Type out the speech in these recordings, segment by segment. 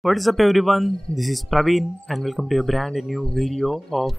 What is up everyone? This is Praveen and welcome to a brand new video of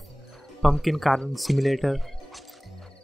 Pumpkin Carving Simulator.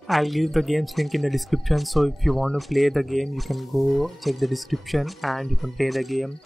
I'll leave the game's link in the description so if you want to play the game you can go check the description and you can play the game.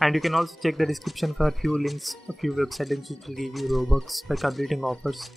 And you can also check the description for a few links, a few website links which will give you Robux by completing offers.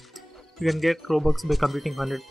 You can get Robux by completing 100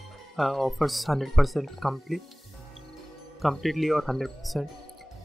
uh, offers 100% complete completely or 100%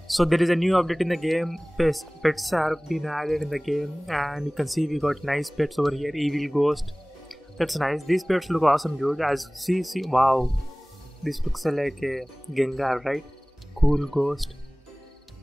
so there is a new update in the game. Pets, have been added in the game and you can see we got nice pets over here. Evil ghost. That's nice. These pets look awesome dude. As see see wow. This looks like a gengar right? Cool ghost.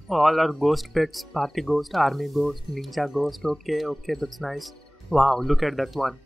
All are ghost pets. Party ghost army ghost ninja ghost. Okay okay. That's nice. Wow look at that one.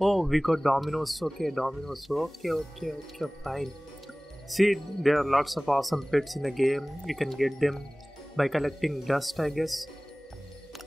Oh we got dominoes. Okay dominoes. Okay okay okay. Fine See, there are lots of awesome pets in the game. You can get them by collecting dust, I guess.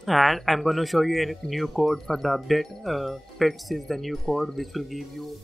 And I'm going to show you a new code for the update. Uh, pets is the new code which will give you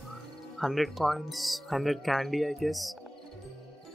100 coins, 100 candy, I guess.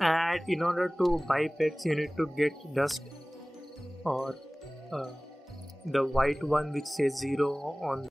And in order to buy pets, you need to get dust or uh, the white one which says zero on